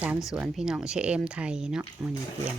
สามสวนพี่น้องเชเอมไทยเนาะมันเตรียม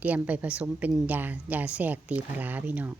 เตรียมไปผสมเป็นยายาแทรกตีพลาพี่น้อง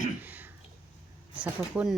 สรรพคุณ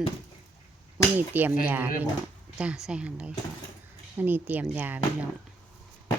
มันนี่เตรียมยาพี่น้องจ้าใส่หันได้มันนี่เตรียมยาพี่น้อง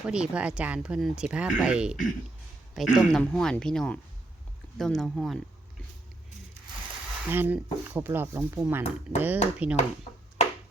พอดีพระอาจารย์เพิ่นสิพาไป ไปต้มน้ำห้อนพี่น้องต้มน้ำห้อนงานครบรอบหลวงปู่มันเด้อพี่น้อง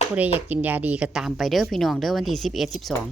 ผู้ใดอยากกินยาดีก็ตามไปเด้อพี่น้องเด้อวันที่สิบเอ็ดสิบสอง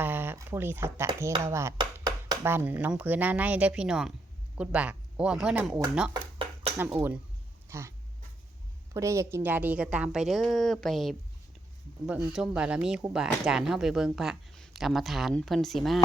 ป่าผู้ริทัตตะเทรวาสบ้านน้องผือหน้าในเด้อพี่น้อง กุดบากโอ้อำเภอน้ำอุ่นเนาะน้ำอุ่นค่ะ ผู้ใดอยากกินยาดีก็ตามไปเด้อไปเบิ่งชมบารมีครูบาอาจารย์เฮาไปเบิ่งพระกรรมฐานเพิ่นสิมา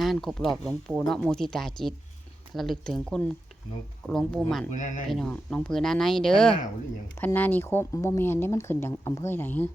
งานครบรอบหลวงปู่เนาะมูทิตาจิตระลึกถึงคุณหลวงปู่หมั่นพี่น้องน้องผือหน้าในเด้อพันนานิคมโมเมนได้มันขึ้นอย่างอำเภอไหนฮะ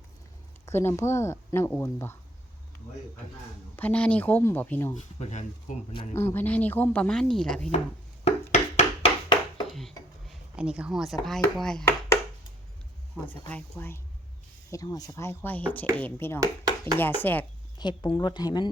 ขึ้นอำเภอน้ำอูนบ่ไว้ พันหน้าเนาะพันนานิคมบ่พี่น้องประธานคุ้มพนันเออพันนานิคมประมาณนี้ล่ะพี่น้อง อันนี้ก็ห่อสะพายควายค่ะห่อสะพายควายเฮ็ดห่อสะพายควายเฮ็ดชะเอมพี่น้อง เป็นยาแทรกเฮ็ดปรุงรสให้มัน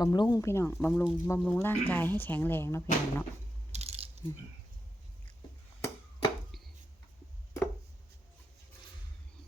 บำรุงพี่น้องบำรุงบำรุงร่างกายให้แข็งแรงเนาะพี่น้องเนาะอืม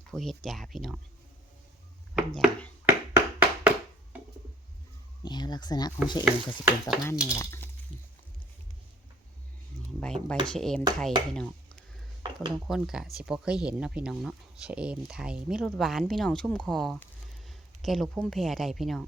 ผู้เฮ็ดยาพี่น้องพันยา นี่ลักษณะของเชเอมก็สิเป็นประมาณนี้ละใบใบเชเอมไทยพี่น้องพวกลงคนกะสิบ่เคยเห็นเนาะพี่น้องเนาะเชเอมไทยมีรสหวานพี่น้องชุ่มคอ แก้โรคพุ่มแพ้ได้พี่น้อง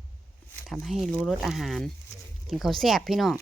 ทำให้รู้รสอาหาร กินข้าวแซ่บพี่น้อง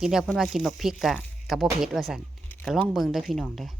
กินแล้วเพิ่นว่ากินบักพริกกะกับบเผ็ดว่าสันก็ลองเบิงเด้พี่น้องเด้อ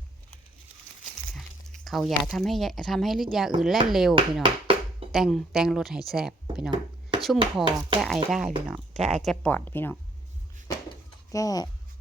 เขายาทำให้ยาทำให้ฤทธิ์ยาอื่นแล่นเร็วพี่น้องแต่งแต่งรสให้แซ่บพี่น้อง ชุ่มคอ แก้ไอได้พี่น้อง แก้ไอแก้ปอดพี่น้อง แก้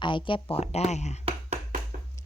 ไอแก้ปอดได้ค่ะ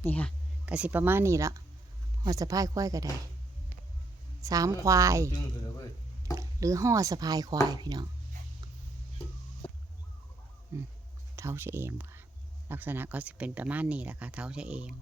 นี่ค่ะกระสิประมาณนี้ละห่อสะพายควายก็ได้สามควาย หรือห่อสะพายควายพี่น้องเท้าเชเอมค่ะ ลักษณะก็สิเป็นประมาณนี้แหละค่ะ เท้าเชเอม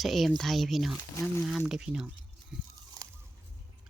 เชเอมไทยพี่น้องงามงามๆด้พี่น้อง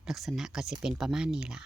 ลักษณะก็สิเป็นประมาณนี้ล่ะ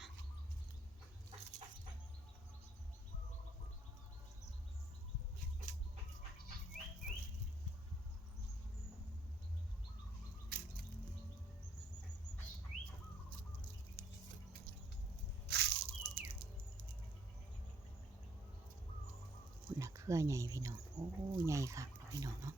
นะเครือใหญ่พี่น้อง โอ้ใหญ่ค่ะพี่น้องเนาะ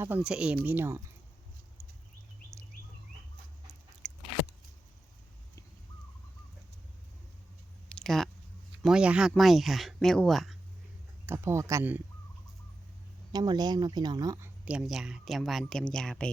าบังจะเอมพี่น้องกะหมอยาหักไหมค่ะ แม่อ้วก็พ่อกันย่ามมอแรงเนาะพี่น้องเนาะเตรียมยา เตรียมวานเตรียมยาไป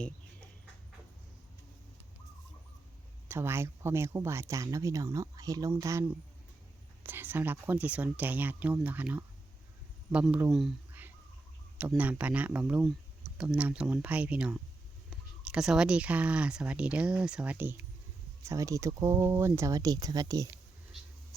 ถวายพ่อแม่ครูบาอาจารย์เนาะพี่น้องเนาะเฮ็ดลงท่านสำหรับคนที่สนใจญาติโยมเนาะค่ะเนาะบำรุงต้มน้ำปานะบำรุง ต้มน้ำสมุนไพรพี่น้องก็สวัสดีค่ะ สวัสดีเด้อสวัสดี สวัสดีทุกคนสวัสดีสวัสดี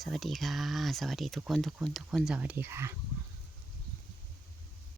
สวัสดีค่ะ สวัสดีทุกคนทุกคนทุกคนสวัสดีค่ะ